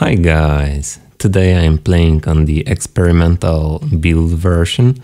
Hi guys! Today I am playing on the experimental build version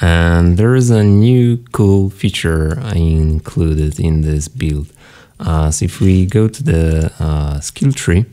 and there is a new cool feature I included in this build. Uh, so if we go to the uh, skill tree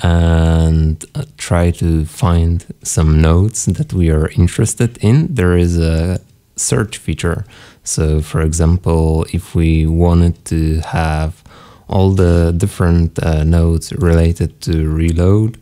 and uh, try to find some nodes that we are interested in, there is a search feature. So for example, if we wanted to have all the different uh, nodes related to reload,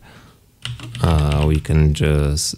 uh, we can just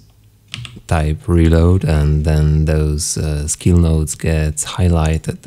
type reload and then those uh, skill nodes gets highlighted.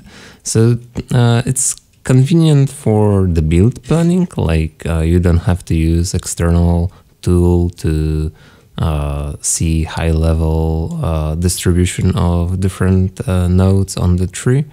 So uh, it's convenient for the build planning, like uh, you don't have to use external tool to uh, see high level distribution of different nodes on the tree.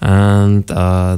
And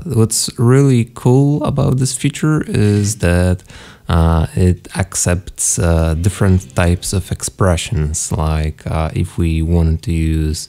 what's really cool about this feature is that uh, it accepts uh, different types of expressions like uh, if we want to use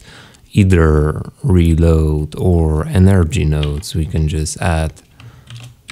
either reload or energy nodes we can just add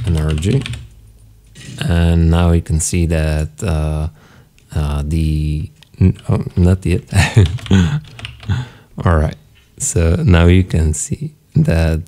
energy. And now you can see that uh, uh, the oh, not yet. All right. So now you can see that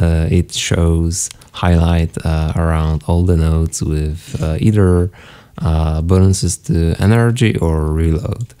uh, it shows highlight uh, around all the nodes with uh, either uh, bonuses to energy or reload.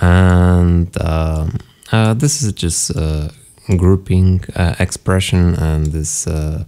And um, uh, this is just a grouping uh, expression, and this uh,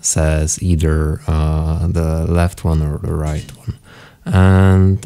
says either the left one or the right one. And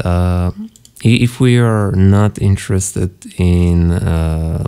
if we are not interested in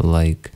like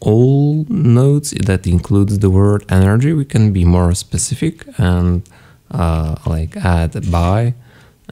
all nodes that includes the word energy, we can be more specific and uh, like add by.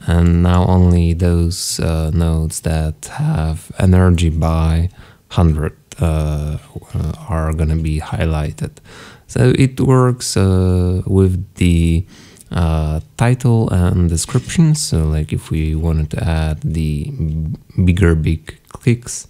And now only those uh, nodes that have energy by 100 uh, are going to be highlighted. So it works uh, with the uh, title and description. So like if we wanted to add the bigger big clicks,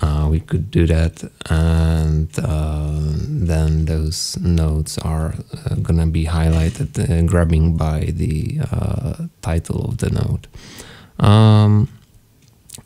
uh, we could do that and uh, then those nodes are uh, gonna be highlighted uh, grabbing by the uh, title of the node um,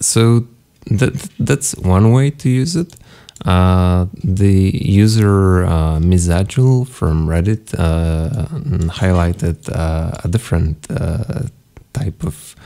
so that that's one way to use it. Uh, the user uh, Mizzajl from Reddit highlighted a different type of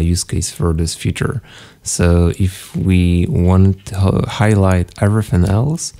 use case for this feature so if we want to highlight everything else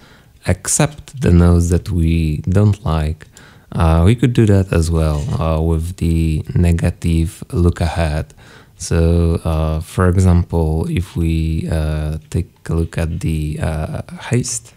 except the nodes that we don't like, uh, we could do that as well uh, with the negative look ahead. So, uh, for example, if we uh, take a look at the uh, haste,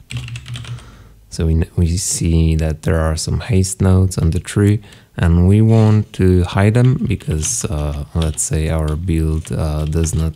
so we, we see that there are some haste nodes on the tree and we want to hide them because uh, let's say our build does not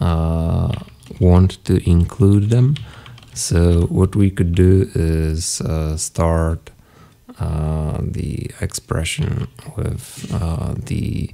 uh, want to include them. So what we could do is uh, start uh, the expression with uh, the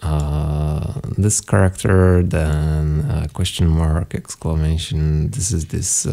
uh, this character, then uh, question mark, exclamation. This is this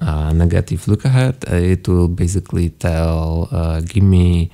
negative look ahead. it will basically tell, give me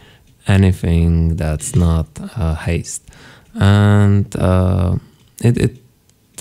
anything that's not haste, and it, it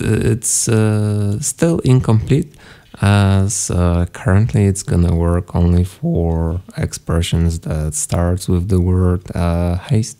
it's uh, still incomplete as uh, currently it's gonna work only for expressions that starts with the word uh, haste.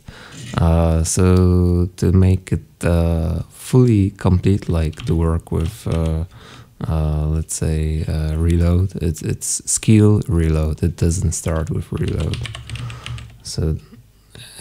Uh, so to make it uh, fully complete, like to work with, uh, let's say, reload, it's, it's skill reload. It doesn't start with reload. So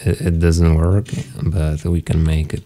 it, it doesn't work, but we can make it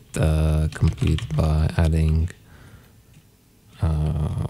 complete by adding uh,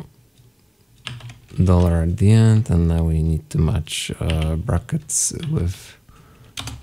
dollar at the end and now we need to match uh, brackets with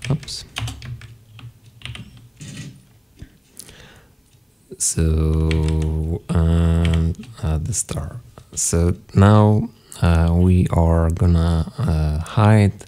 oops. So and uh, the star. So now uh, we are gonna uh, hide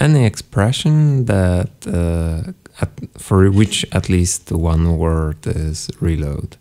any expression that uh, at, for which at least one word is reload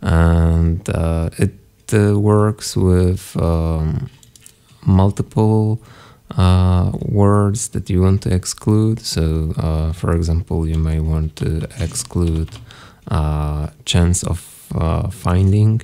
and uh, it uh, works with um, multiple uh, words that you want to exclude. So, uh, for example, you may want to exclude chance of finding.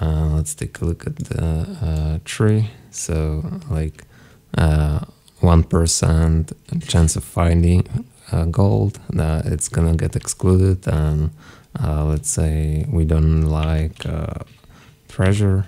Uh, let's take a look at the uh, tree. So, like one percent chance of finding gold, it's gonna get excluded, and let's say we don't like treasure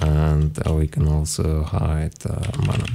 and uh, we can also hide uh, mana.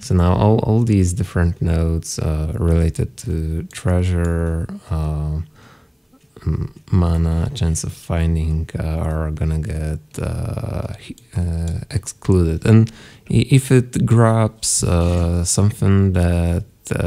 So now all, all these different nodes uh, related to treasure, uh, mana, chance of finding uh, are gonna get uh, excluded. And if it grabs something that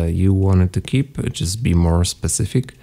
you wanted to keep, just be more specific.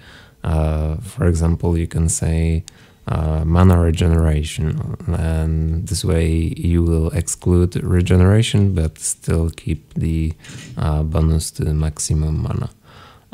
for example, you can say uh, mana regeneration and this way you will exclude regeneration but still keep the uh, bonus to the maximum mana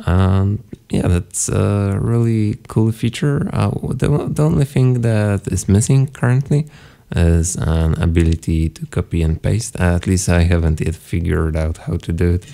and yeah that's a really cool feature. Uh, the, the only thing that is missing currently is an ability to copy and paste. At least i haven't yet figured out how to do it.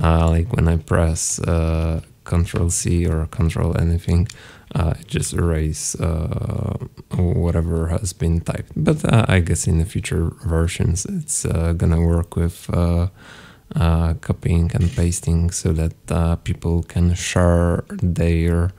Uh, like when i press uh, control c or control anything uh, just erase uh, whatever has been typed. But uh, I guess in the future versions it's uh, gonna work with uh, uh, copying and pasting so that people can share their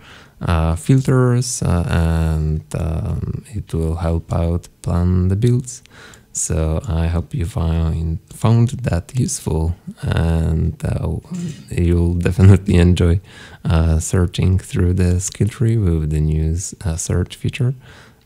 filters and um, it will help out plan the builds. So I hope you find found that useful, and uh, you'll definitely enjoy uh, searching through the skill tree with the new uh, search feature.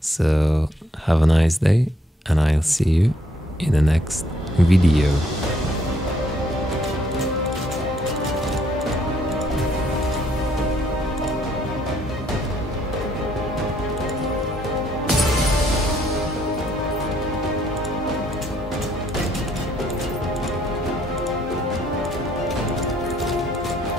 So have a nice day, and I'll see you in the next video.